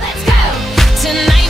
Let's go! Tonight